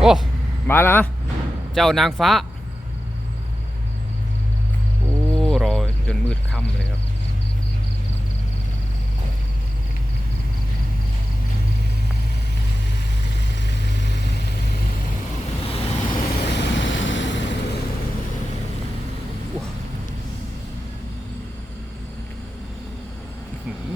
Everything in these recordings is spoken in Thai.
โอ้ มาแล้วนะ เจ้านางฟ้า โอ้ รอจนมืดค่ำเลยครับ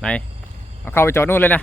ไหน เข้าไปจอดนู่นเลยนะ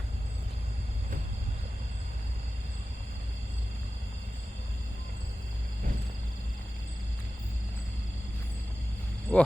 โอ้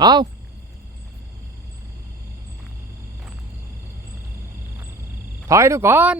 เอาถอยดูก่อน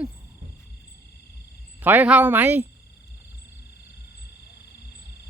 ถอยเข้าไหม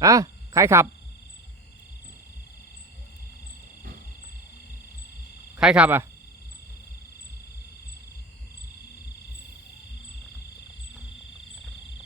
อะใครขับ ครขับอะ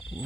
โอ้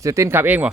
เสียตินขับเองบ่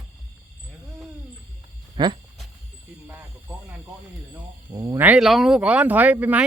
กินมากก็เกาะนั่นเกาะนี่เลยเนาะ โอ้ไหนลองดูก่อนถอยไปไหม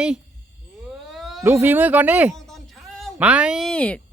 ดูฝีมือก่อนดิมองตอนเช้าไม่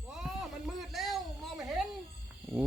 ว้ามันมืดแล้ว มองไม่เห็น โอ้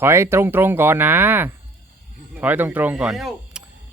ถอยตรงๆก่อนนะ ถอยตรงๆก่อนเร็ว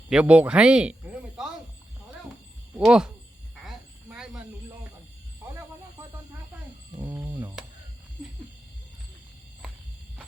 เดี๋ยวโบกให้เออไม่ต้องพอแล้วโอ้หาไม้มาหนุนรอก่อนพอแล้วพอแล้วคอยตอนเช้าไปโอ้หนอ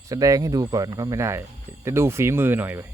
แสดงให้ดูก่อนก็ไม่ได้ จะดูฝีมือหน่อยเว้ย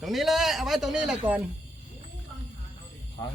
ตรงนี้เลยเอาไว้ตรงนี้เลยก่อน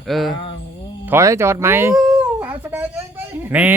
เออ ถอยจอดไหมอู้เอาแสดงเองไปแน่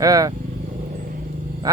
เออ ไป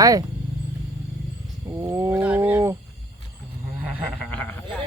โอ้ไม่ได้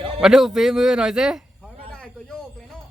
หรอกมาดูฝีมือหน่อยสิถอยไม่ได้ก็โยกเลยเนาะ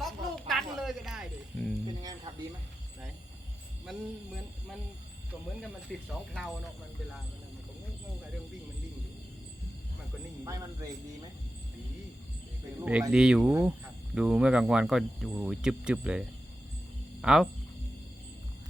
ล็อกลูกดันเลยก็ได้ดิ อืมเป็นยังไงขับดีไหมไหน มันเหมือนมันก็เหมือนกันมันติดสองเพลาเนาะ มันเวลา มันน่ะมันก็งูงูกับเรื่องวิ่งมันวิ่งอยู่มันก็นิ่งไม่มันเบรกดีไหมดีเบรกดีอยู่ ดูเมื่อกลางวันก็โอ้โหจึบจึบๆเลย เอา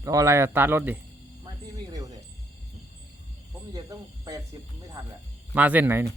รออะไรอะตาร์ทรถดิไม่ พี่วิ่งเร็วเลยผมเหยียบต้องแปดสิบไม่ทันแหละมาเส้นไหนนี่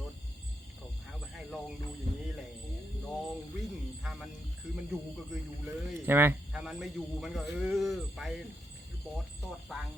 รถเขาหาไปให้ลองดูอย่างนี้แหละลองวิ่งถ้ามันคือมันอยู่ก็คืออยู่เลย ใช่ไหมถ้ามันไม่อยู่มันก็เออ ไปบอสตอดฟัง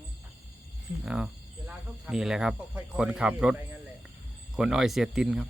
เอาเวลาเขาขับนี่แหละครับก็อยๆคนขับรถ ไปงั้นแหละคนอ้อยเสียตินครับ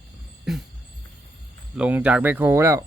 ลงจากไบคโครแล้ว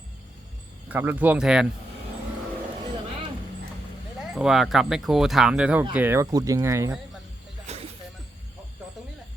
ขับรถพ่วงแทน นี่แหละมั้งนี่แหละ เพราะว่าขับไมคโครถามแต่เท่าแก่ว่าขุดยังไงครับมันไม่ได้แต่มันจอดตรงนี้แหละ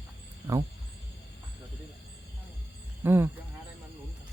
เอ้าจอดตรงนี้แหละอืมยังหาอะไรมันหนุนก่อน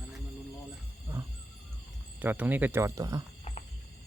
อะไรมันหนุนรอแล้วจอดตรงนี้ก็จอดตัวเอ้า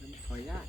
มันถอยยาก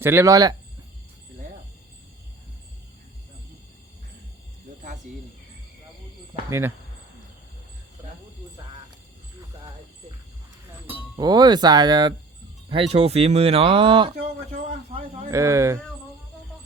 เสร็จเรียบร้อยแล้วไปแล้วเลือกทาสีนี่สาวุธอุตสาหนี่นะ สาวุธอุตสาหอุตสาหเสร็จนั่นไง โอ้ยสายจะให้โชว์ฝีมือเนาะโชว์มาโชว์อะถอยถอยเออถยถอยถอยถอย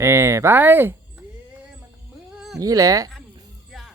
เอ้ไป เอ๊ะมันมืดนี่แหละทำยาก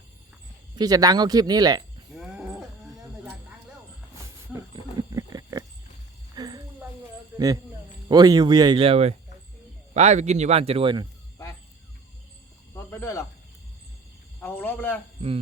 พี่จะดังก็คลิปนี้แหละเออไม่อยากดังแล้วนี่ โอ้ยยูเบียร์อีกแล้วเว้ย ไปไปกินอยู่บ้านจะรวยหน่อยรถไปด้วยเหรอ เอาหกล้อไปเลยอืม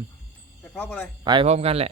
จะครอบอะไร ไปพร้อมกันแหละ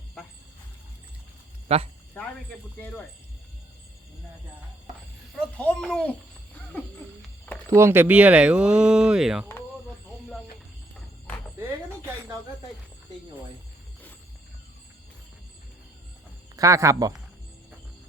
ใช้ไม่เก็บกุญแจด้วยน่าจะรถทมนู่ทวงแต่เบียร์แหละเอ้ยเนาะโอ้รถทมลังเด็กก็นี่เก่งเราก็เตะติงหน่อยค่าขับบ่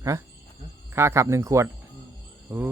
ฮะค่าขับหนึ่งขวดโอ้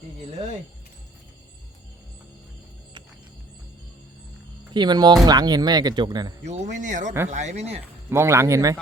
ตีเลยพี่มันมองหลังเห็นไหมกระจกเนี่ยนะอยู่ไหมเนี่ยรถฮะไหลไหมเนี่ยมองหลังเห็นไหมก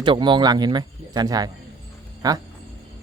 ระจกมองหลังเห็นไหมจันชายฮะ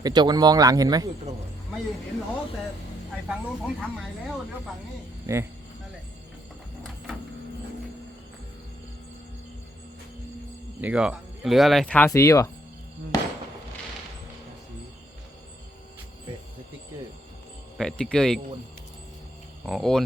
กระจกมันมองหลังเห็นไหมอยู่ตรงไม่เห็นหรอกแต่ไอ้ฝั่งนู้นผมทำใหม่แล้วเดี๋ยวฝั่งนี้นี่นั่นแหละนี่ก็เหลืออะไรทาสีป่ะเป็ดสติ๊กเกอร์แปะติ๊กเกอร์อีกโอนโอ๋อโอน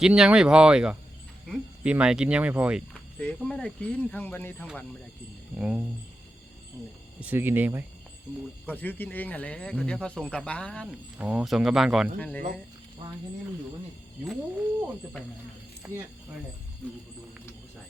กินยังไม่พออีกเหรอ หืมปีใหม่กินยังไม่พออีกเต๋ก็ไม่ได้กินทั้งวันนี้ทั้งวันไม่ได้กินเลยโอ้นั่นแหละไปซื้อกินเองไหม มูก็ซื้อกินเองนั่นแหละอืก็มเดี๋ยวเขาส่งกลับบ้านอ๋อส่งกลับบ้านก่อน นั่นแหละเราวางแค่นี้มันอยู่ปะนี่อยู่จะไปไหนมาเนี่ยนั่นแหละดูดูดูเขาใส่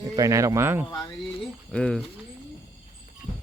ไม่ไปไหนหรอกมั้ง วางดีเออ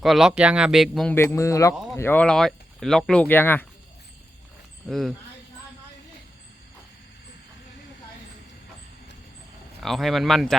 ก็ล็อกยังอะเบรกมงเบรกมือล็อกยอร้อย ล็อกลูกยังอะเออ เอาให้มันมั่นใจ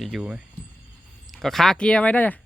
จะอยู่ไหมก็คาเกียร์ไว้ได้อะ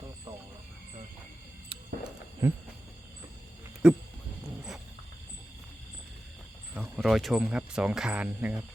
ต้องต่อ เอา รอชมครับสองคานนะครับ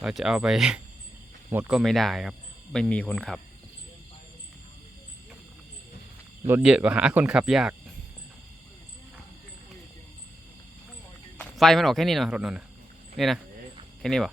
เราจะเอาไปหมดก็ไม่ได้ครับ ไม่มีคนขับ รถเยอะก็หาคนขับยาก ไฟมันออกแค่นี้เนาะรถนนท์นี่นะ แค่นี้ป่ะ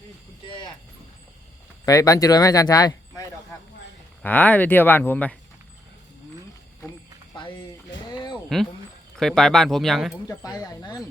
นี่กุญแจ ไปบ้านจะรวยไหมอาจารย์ชายไม่ดอกครับ ไปไปเที่ยวบ้านผมไปอืมผมไปแล้วหืมผมเคยไปบ้านผมยังนะผมจะไปไอ้นั่น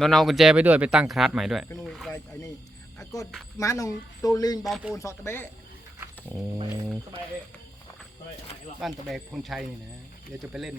นนท์เอากุญแจไปด้วยไปตั้งคลาสใหม่ด้วยก็นู่นไอ้ไอ้นี่อะก็มาน้องตัวลิงบอมปูนสอดตะเบะโอ้บ้านตะเบกพลชัยนี่นะเดี๋ยวจะไปเล่น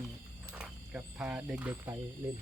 กับพาเด็กๆไปเล่น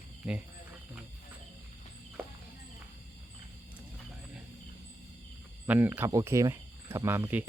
มันขับโอเคไหม ขับมาเมื่อกี้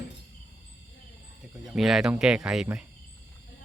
แต่ก็ยังมีอะไรต้องแก้ไขอีกไหม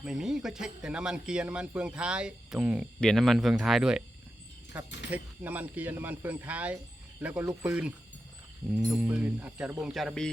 ไม่มีก็เช็คแต่น้ำมันเกียร์น้ำมันเฟืองท้าย ต้องเปลี่ยนน้ำมันเฟืองท้ายด้วยครับเช็คน้ำมันเกียร์น้ำมันเฟืองท้าย แล้วก็ลูกปืน อืลูกปืมนอาจจะระบงจารบี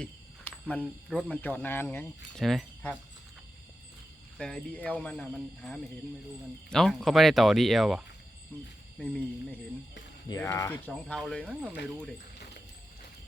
มันรถมันจอดนานไงใช่ไหมครับ แต่ดีเอลมันอะมันหาไม่เห็นไม่รู้มันเอ้าเขาไม่ได้ต่อ DL ว่ะไม่มีไม่เห็นอย่าติดสองเพลาเลยมั้งไม่รู้เด็ก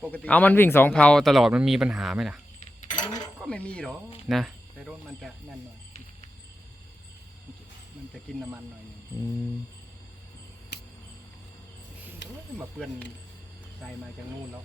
ปกติเอามันวิ่งสองเพลาตลอดมันมีปัญหาไหมล่ะ ก็ไม่มีหรอกนะ แต่รถมันจะนั่นหน่อย มันจะกินน้ำมันหน่อยหนึงอืมโอ้ยมาเปื้อนใส่มาจากนู่นแล้ว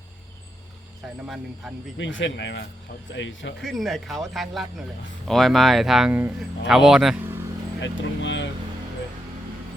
ใส่น้ำมันหนึ่งพันวิ่งวิ่งมาเส้นไหนมาเขาไอ้ชอบขึ้นในเขาทางลัดนั่นแหละโอ้ยมาไอ้ทางถาวรนะ ไอ้ตรงมา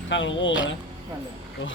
ข้างลงโอ้นะนั่นแหละโอ้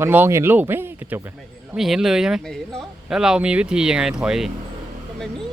มันมองเห็นลูกไหมกระจกอะไม่เห็นหรอกไม่เห็นเลยใช่ไหมไม่เห็นหรอกแล้วเรามีวิธียังไงถอยดิก็ไม่มี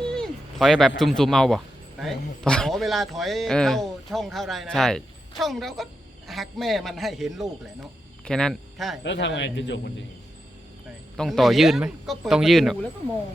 ถอยแบบซุ่มๆเอาบ่ ไหนถอยอ๋อเวลาถอยเออ เข้าช่องเข้าอะไรนะใช่ ช่องเราก็หักแม่มันให้เห็นลูกแหละเนาะแค่นั้น ใช่แล้วทำไงจะจบมันจริงไหนต้องต่อยื่นไหมก็เปิดต้องยื่นปเหรระอตูแล้วก็มอง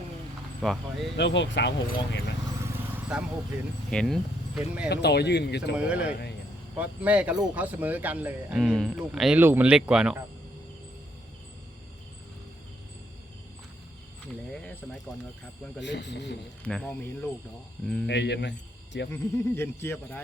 ว่ะ ถอยแล้วพวกสามหกมองเห็นไหมสามหกเห็นเห็น เห็นแม่ก็ลูกต่อยื่นกระเสจกมอเลย ให้ไงเพราะแม่กับลูกเขาเสมอกันเลยอันอืนี้มลูก อันนี้ลูกมันเล็กกว่าเนาะ นี่แหละสมัยก่อนเราครับมันก็เล่นอย่างนี้อยู่นะ มองไม่เห็นลูกเนาะอืมไอ้เย็นไหมเจี๊ยบเย็นเจี๊ยบอะไร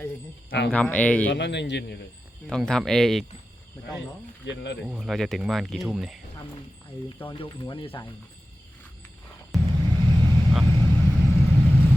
ต้องทำเออีก ตอนนั้นยังเย็นอยู่เลยต้องทำเออีกไม่ต้องเนาะเย็นแล้วเด็กโอ้เราจะถึงบ้านกี่ทุ่มเนี่ยทำไอ้ตอนยกหัวนี่ใส่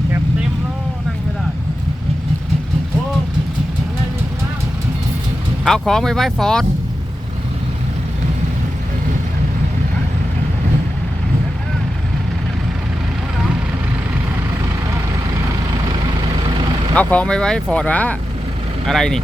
แคบเต็มแล้วนั่งไม่ได้โอ้อะไรอยู่ข้างล่างเอาของไปไว้ฟอร์ด เอาของไปไว้ฟอร์ดวะอะไรนี่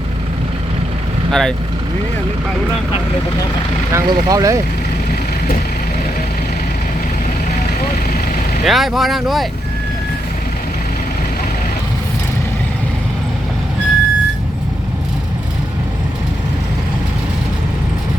อะไร นี่อันนี้ไปดูนั่งคันเลยผมมองนั่งรถกับเขาเลย เดี๋ยวให้พ่อนั่งด้วย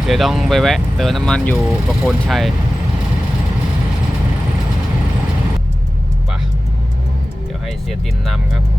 เดี๋ยวต้องไปแวะ เติมน้ำมันอยู่ประโคนชัยป่ะเดี๋ยวให้เสียตินนำครับ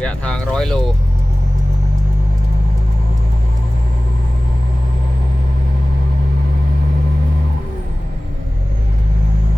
ระยะทางร้อยโล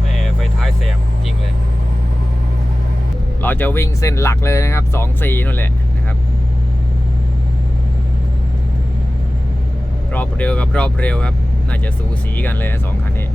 แม่ไฟท้ายแสบจะวิ่งเส้นหลักเลยนะครับสองสี่นั่นแหละนะครับ รอบเร็วกับรอบเร็วครับ น่าจะสูสีกันเลยสองคันนี้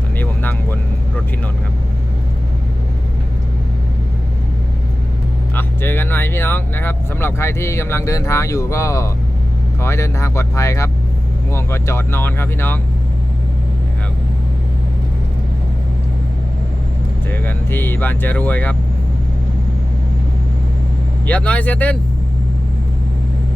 ตอนนี้ผมนั่งบนรถพี่นนท์ครับ อะ เจอกันใหม่พี่น้องนะครับสำหรับใครที่กำลังเดินทางอยู่ก็ขอให้เดินทางปลอดภัยครับง่วงก็จอดนอนครับพี่น้องนะครับเจอกันที่บ้านจะรวยครับเหยียบน่อยเสียติน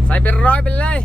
ใส่เป็นร้อยไปเลย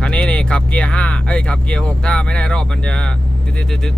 คันนี้นี่ขับเกียร์ห้าเอ้ยขับเกียร์หกถ้าไม่ได้รอบมันจะ ดึดดึดดึดดึด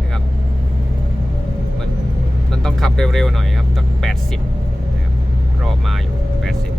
นะครับมันมันต้องขับเร็วๆหน่อยครับตั้งแปดสิบนะครับรอบมาอยู่แปดสิบ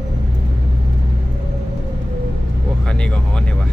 โอ้คันนี้ก็ฮอนเนี่ยวะ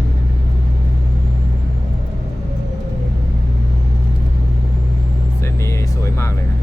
เส้นนี้สวยมากเลยนะ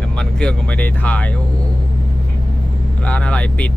น้ำมันเครื่องก็ไม่ได้ถ่ายโอ้ร้านอะไรปิด